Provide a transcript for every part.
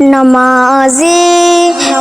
নামাজি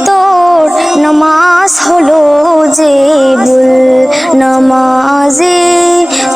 তোর নামাজ হলো যে বুল নামাজি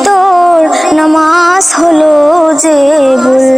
তোর নামাজ হলো যে বুল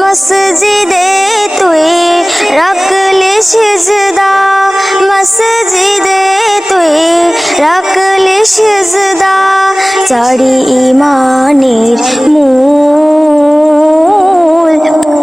মসজিদে তুই রাখলে সিজদা। মসজিদে তুই রাখলে সিজদা। চারি ইমানের মূল।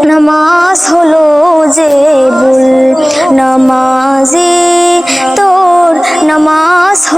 নামাজ হলো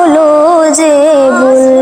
হলো যে বুল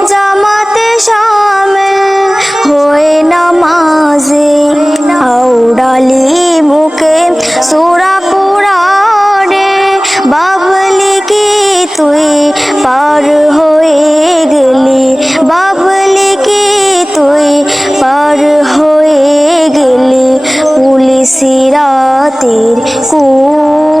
রাতের কুল।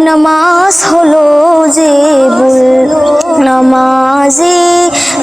নামাজ হলো যে বুল নামাজি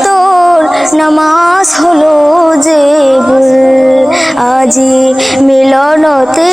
তোর নামাজ হলো যে বুল আজি মিলনতে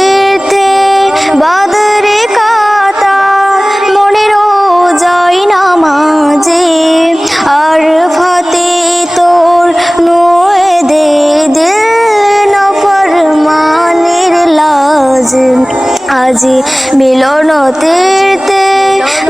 আজি মিলন তীর্থে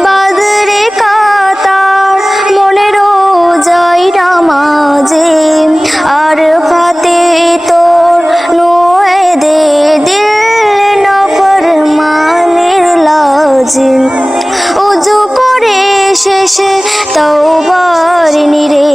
বাদরে কাতার, মনের যাই নামাজে। আর ফাতে তোর নয় দে দিল নফর মানের লাজ উজু করে শেষে তওবার নিরে,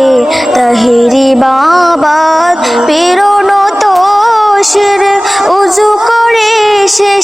তাহেরি বাবাদ পেরোনো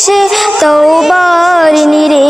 শেষে তওবার নিরে,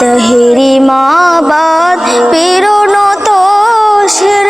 তাহেরি মাবাদ পেরোনো তোষের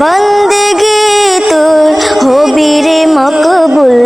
বন্দেগি তোর হবি রে মকবুল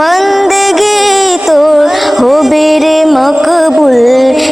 বন্দেগি তোর হবি রে মকবুল,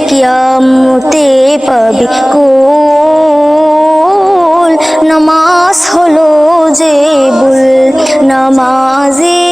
কিয়ামতে পাবি কুল। নামাজ হলো যে বুল নামাজি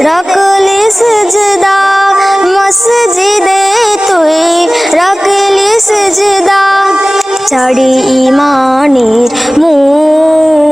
রাখলি সজদা মসজিদে তুই রকলি সজদা চড়ি ইমানের মূল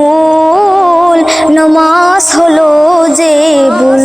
নমাজ হলো যে বুল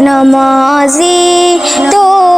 নমাজি তোর